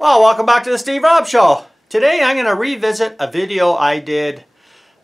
Well, welcome back to the Steve Rob Show. Today I'm going to revisit a video I did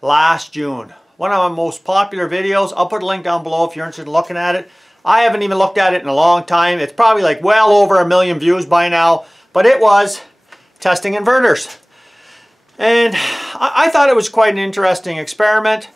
last June. One of my most popular videos. I'll put a link down below if you're interested in looking at it. I haven't even looked at it in a long time. It's probably like well over a million views by now. But it was testing inverters. And I, thought it was quite an interesting experiment.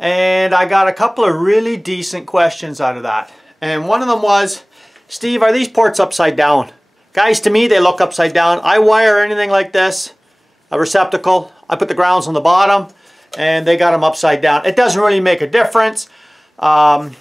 And I got a couple of really decent questions out of that. And one of them was, Steve, are these ports upside down? Guys, to me, they look upside down. I wire anything like this, a receptacle. I put the grounds on the bottom, and they got them upside down. It doesn't really make a difference. Um,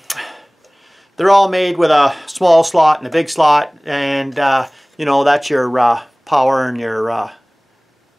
they're all made with a small slot and a big slot, and uh, you know, that's your uh, power and your uh,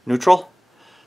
neutral.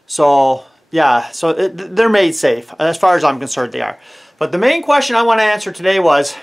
So, yeah, so it, they're made safe. As far as I'm concerned, they are. But the main question I want to answer today was,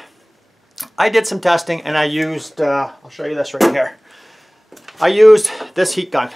I did some testing and I used, uh, I'll show you this right here. I used this heat gun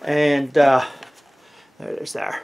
and uh, there it is there.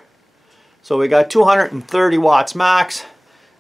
So we got 230 watts max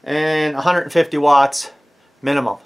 and 150 watts minimum.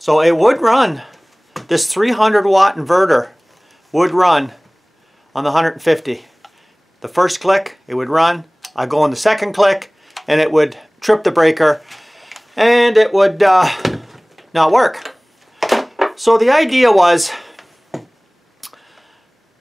So it would run, this 300 watt inverter would run on the 150. The first click, it would run. I go on the second click and it would trip the breaker and it would uh, not work. So the idea was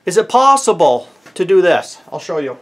is it possible to do this? I'll show you.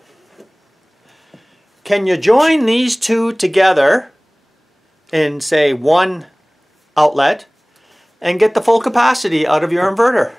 Can you join these two together in say one outlet and get the full capacity out of your inverter?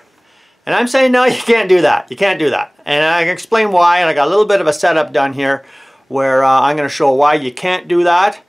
And I'm saying no, you can't do that. You can't do that. And I can explain why and I got a little bit of a setup done here where uh, I'm going to show why you can't do that.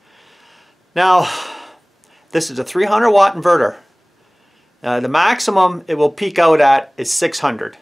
Now, this is a 300 watt inverter. Uh, the maximum it will peak out at is 600.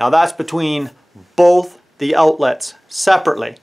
Now that's between both the outlets separately.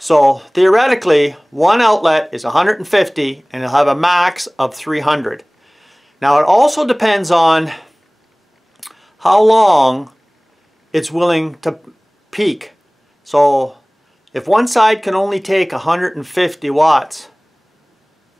So theoretically, one outlet is 150 and it'll have a max of 300. Now it also depends on how long it's willing to peak. So if one side can only take 150 watts,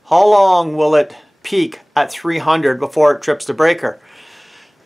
how long will it peak at 300 before it trips the breaker?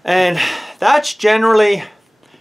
And that's generally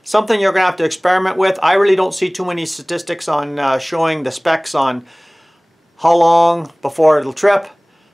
something you're going to have to experiment with. I really don't see too many statistics on uh, showing the specs on how long before it'll trip.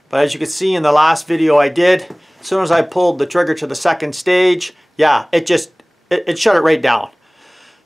But as you can see in the last video I did, as soon as I pulled the trigger to the second stage, yeah, it just, it, it shut it right down.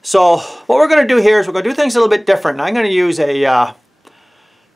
So what we're going to do here is we're going to do things a little bit different. I'm going to use a, uh,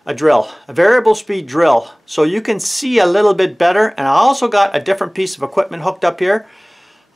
a drill, a variable speed drill, so you can see a little bit better. And I also got a different piece of equipment hooked up here.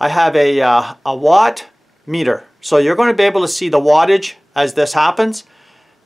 I have a, uh, a watt meter. So you're going to be able to see the wattage as this happens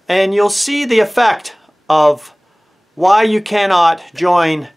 and you'll see the effect of why you cannot join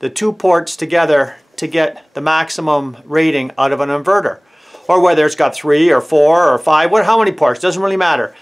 the two ports together to get the maximum rating out of an inverter or whether it's got three or four or five, what, how many ports, doesn't really matter.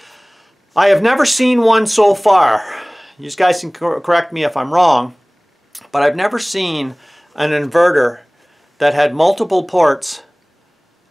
I have never seen one so far. You guys can correct me if I'm wrong, but I've never seen an inverter that had multiple ports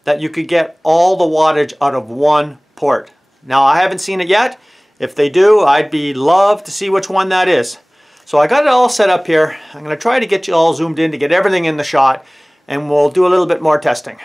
that you could get all the wattage out of one port. Now I haven't seen it yet. If they do, I'd be love to see which one that is. So I got it all set up here. I'm going to try to get you all zoomed in to get everything in the shot and we'll do a little bit more testing.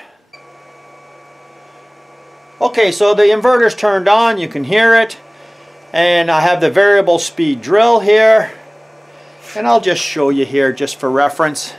Okay, so the inverter's turned on, you can hear it. And I have the variable speed drill here. And I'll just show you here just for reference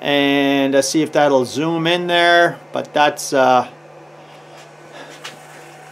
and let's see if that'll zoom in there but that's uh,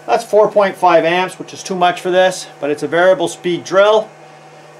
that's 4.5 amps which is too much for this but it's a variable speed drill.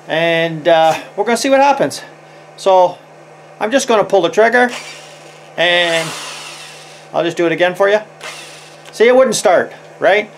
And uh, we're gonna see what happens. So I'm just gonna pull the trigger and I'll just do it again for you. See it wouldn't start right?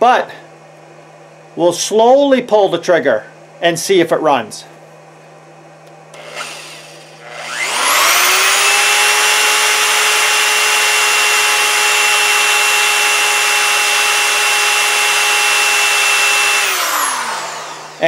But we'll slowly pull the trigger and see if it runs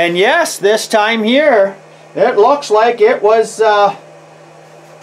And yes, this time here, it looks like it was uh,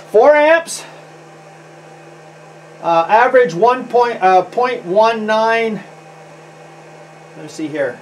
4 amps. Uh, average 1.19. Uh, 0.19. Let me see here.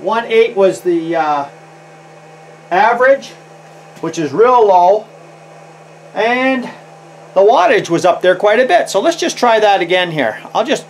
1.8 was the uh, average, which is real low. And the wattage was up there quite a bit. So let's just try that again here. I'll just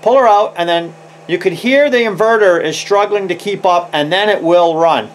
pull her out and then you could hear the inverter is struggling to keep up and then it will run.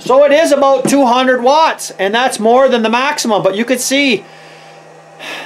So it is about 200 watts and that's more than the maximum but you could see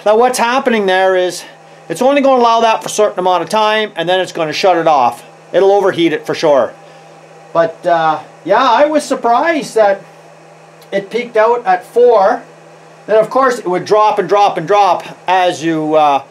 that what's happening there is it's only going to allow that for a certain amount of time and then it's going to shut it off. It'll overheat it for sure. But uh, yeah, I was surprised that it peaked out at 4. Then of course it would drop and drop and drop as you, uh,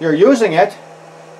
you're using it.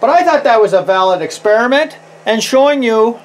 But I thought that was a valid experiment and showing you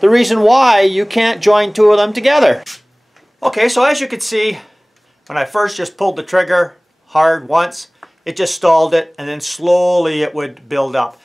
the reason why you can't join two of them together. Okay, so as you can see, when I first just pulled the trigger hard once, it just stalled it and then slowly it would build up.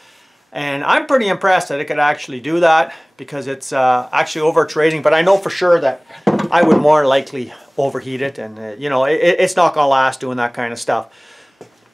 And I'm pretty impressed that it could actually do that because it's uh, actually over trading, but I know for sure that I would more likely overheat it and uh, you know, it, it's not gonna last doing that kind of stuff.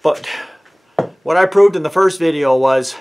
But what I proved in the first video was,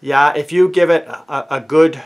yeah, if you give it a, a good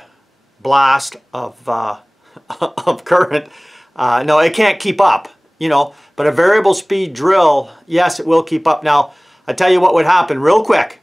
blast of, uh, of current. Uh, no, it can't keep up, you know, but a variable speed drill, yes, it will keep up. Now, I tell you what would happen real quick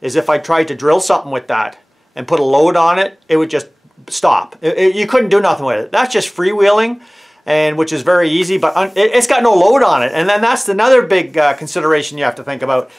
is if I tried to drill something with that and put a load on it, it would just stop. It, it, you couldn't do nothing with it. That's just freewheeling, and which is very easy, but it, has got no load on it. And then that's another big uh, consideration you have to think about.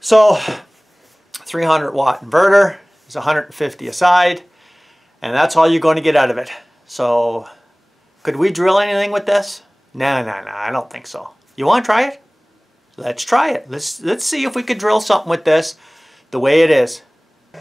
So, 300 watt inverter is 150 aside and that's all you're going to get out of it. So could we drill anything with this? No, no, no, I don't think so. You want to try it? Let's try it. Let's, let's see if we could drill something with this the way it is.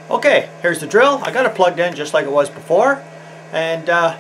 Okay, here's the drill. I got it plugged in just like it was before. And uh,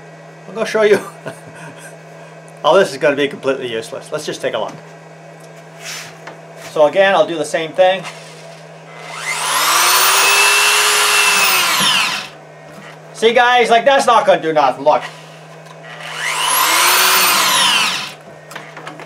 I'm going to show you. oh, this is going to be completely useless. Let's just take a look. So again, I'll do the same thing. See guys, like that's not going to do nothing. Look.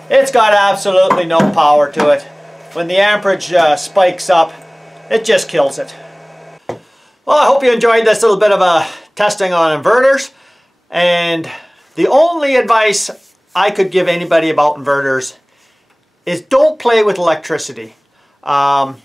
It's got absolutely no power to it. When the amperage uh, spikes up, it just kills it. Well, I hope you enjoyed this little bit of a testing on inverters. And the only advice I could give anybody about inverters is don't play with electricity. Um,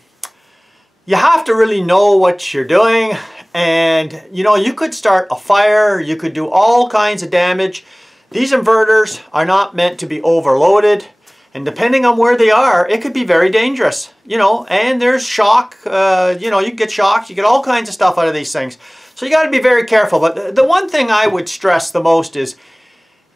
you have to really know what you're doing and you know you could start a fire you could do all kinds of damage these inverters are not meant to be overloaded and depending on where they are it could be very dangerous you know? And there's shock uh, you know you get shocked you get all kinds of stuff out of these things. So you got to be very careful but the one thing I would stress the most is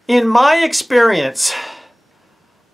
in my experience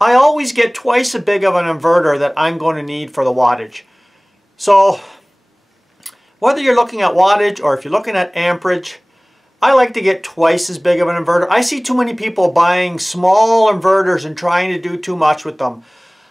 I always get twice as big of an inverter that I'm going to need for the wattage. So whether you're looking at wattage or if you're looking at amperage, I like to get twice as big of an inverter. I see too many people buying small inverters and trying to do too much with them.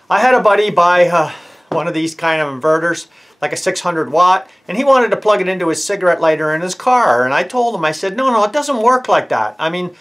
I had a buddy buy uh, one of these kind of inverters, like a 600 watt, and he wanted to plug it into his cigarette lighter in his car. And I told him, I said, no, no, it doesn't work like that. I mean,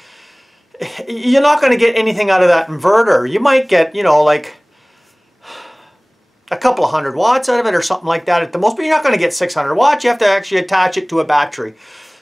you're not going to get anything out of that inverter. You might get, you know, like a couple of hundred watts out of it or something like that at the most, but you're not going to get 600 watts. You have to actually attach it to a battery.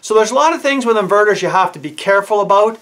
So there's a lot of things with inverters you have to be careful about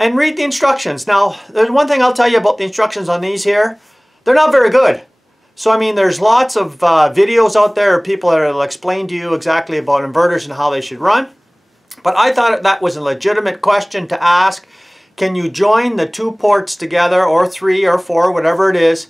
and read the instructions. Now, there's one thing I'll tell you about the instructions on these here. They're not very good. So, I mean, there's lots of uh, videos out there, of people that will explain to you exactly about inverters and how they should run. But I thought that was a legitimate question to ask. Can you join the two ports together, or three, or four, whatever it is,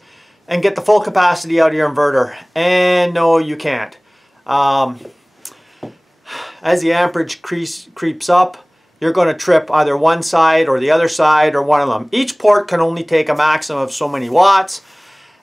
and get the full capacity out of your inverter. And no, you can't. Um, as the amperage crease, creeps up, you're going to trip either one side or the other side or one of them. Each port can only take a maximum of so many watts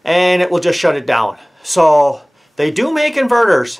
and it will just shut it down. So they do make inverters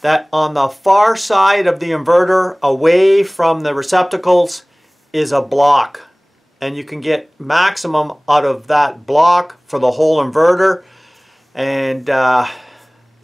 that on the far side of the inverter away from the receptacles is a block and you can get maximum out of that block for the whole inverter and uh,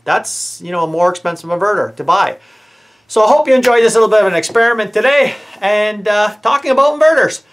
that's you know a more expensive inverter to buy so I hope you enjoyed this little bit of an experiment today and uh, talking about inverters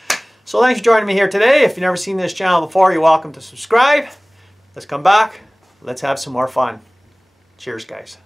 so thanks for joining me here today if you've never seen this channel before you're welcome to subscribe let's come back let's have some more fun. Cheers, guys.